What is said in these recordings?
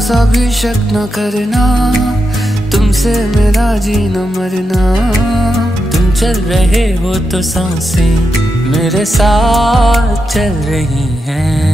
सा भी शक न करना। तुमसे मेरा जी न मरना। तुम चल रहे हो तो साँसें मेरे साथ चल रही हैं।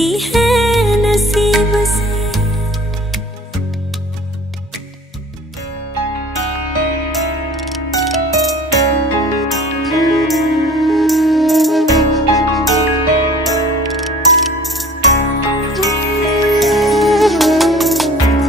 मिलती है नसीब से।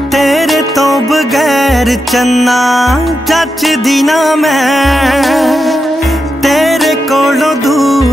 तेरे तो बगैर चन्ना चच दीना मैं।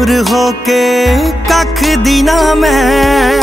ਦੂਰ ਹੋ ਕੇ ਕੱਖ ਦੀ ਨਾ ਮੈਂ।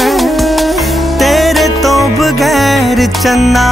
ਤੇਰੇ ਤੋਂ ਬਗੈਰ ਚੰਨਾ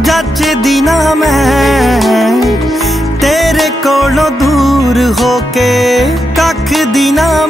ਜੱਚਦੀ ਨਾ ਮੈਂ। ਤੇਰੇ ਕੋਲੋਂ ਦੂਰ ਹੋ ਕੇ ਕੱਖ ਦੀ ਨਾ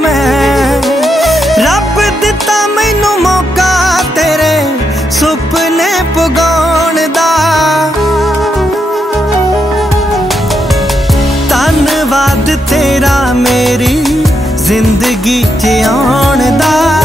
ਜ਼ਿੰਦਗੀ 'ਚ ਆਉਣ ਦਾ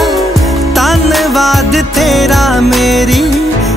ਧੰਨਵਾਦ ਤੇਰਾ ਮੇਰੀ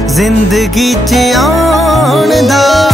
ਜ਼ਿੰਦਗੀ 'ਚ ਆਉਣ ਦਾ।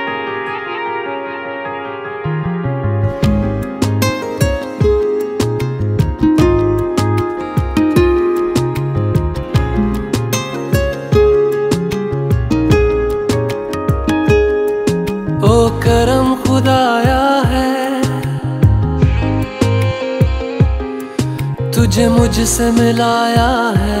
तुझे मुझसे मिलाया है।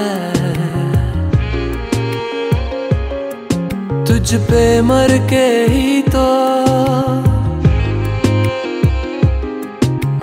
तुझ पे मर के ही तो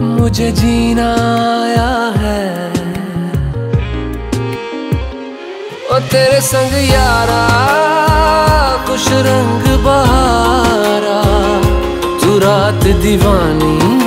मुझे जीना आया है। ओ तेरे संग यारा कुछ रंग बहारा, तू रात दीवानी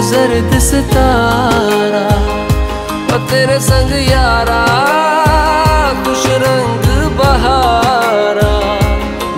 जर्द सितारा और तेरे संग यारा कुछ रंग बहारा।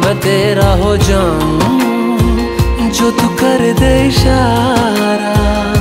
मैं तेरा हो जाऊँ, जो तू कर दे इशारा।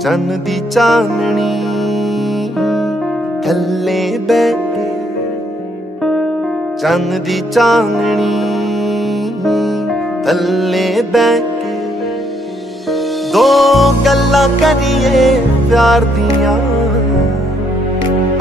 ਚੰਨ ਦੀ ਚਾਨਣੀ ਥੱਲੇ ਬੈ ਕੇ ਚੰਨ ਦੀ ਚਾਨਣੀ ਥੱਲੇ ਬੈ ਕੇ ਦੋ ਗੱਲਾਂ ਕਰੀਏ ਪਿਆਰ ਦੀਆਂ,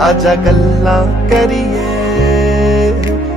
ਆਜਾ ਗੱਲਾਂ ਕਰੀਏ,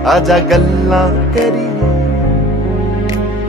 ਆਜਾ ਗੱਲਾਂ ਕਰੀਏ,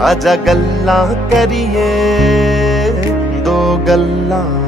ਆਜਾ ਗੱਲਾਂ ਕਰੀਏ। ਦੋ ਗੱਲਾਂ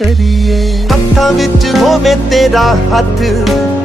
ਕਰੀਏ ਹੱਥਾਂ ਵਿੱਚ ਹੋਵੇ ਤੇਰਾ ਹੱਥ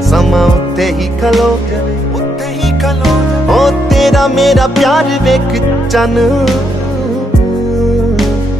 ਸਮਾਂ ਉੱਤੇ ਹੀ ਖਲੋ ਜਾਵੇ ਉੱਤੇ ਹੀ ਖਲੋ ਓ ਤੇਰਾ ਮੇਰਾ ਪਿਆਰ ਵੇਖ ਚੰਨ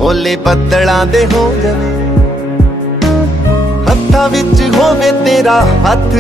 ਓਲੇ ਬੱਦਲਾਂ ਦੇ ਹੋ ਜਾਵੇ ਹੱਥਾਂ ਵਿੱਚ ਹੋਵੇ ਤੇਰਾ ਹੱਥ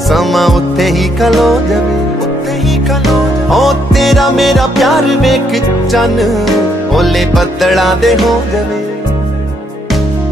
ਸਮਾਂ ਉੱਤੇ ਹੀ ਖਲੋ ਜਾਵੇ ਉੱਤੇ ਹੀ ਖਲੋ ਓ ਤੇਰਾ ਮੇਰਾ ਪਿਆਰ ਵੇਖ ਚੰਨ ਓਲੇ ਬੱਦਲਾਂ ਦੇ ਹੋ ਜਾਵੇ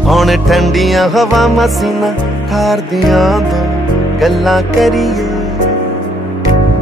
ਹੁਣ ਠੰਡੀਆਂ ਹਵਾ ਮਸੀਨਾ ਠਾਰਦੀਆਂ ਦੋ ਗੱਲਾਂ ਕਰੀਏ।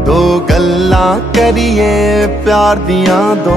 ਦੋ ਗੱਲਾਂ ਕਰੀਏ, ਪਿਆਰ ਦੀਆਂ ਦੋ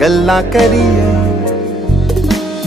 ਗੱਲਾਂ ਕਰੀਏ।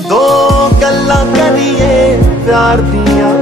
ਦੋ ਗੱਲਾਂ ਕਰੀਏ, ਪਿਆਰ ਦੀਆਂ।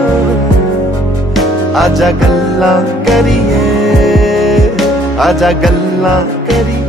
ਆਜਾ ਗੱਲਾਂ ਕਰੀਏ, ਆਜਾ ਗੱਲਾਂ ਕਰੀਏ।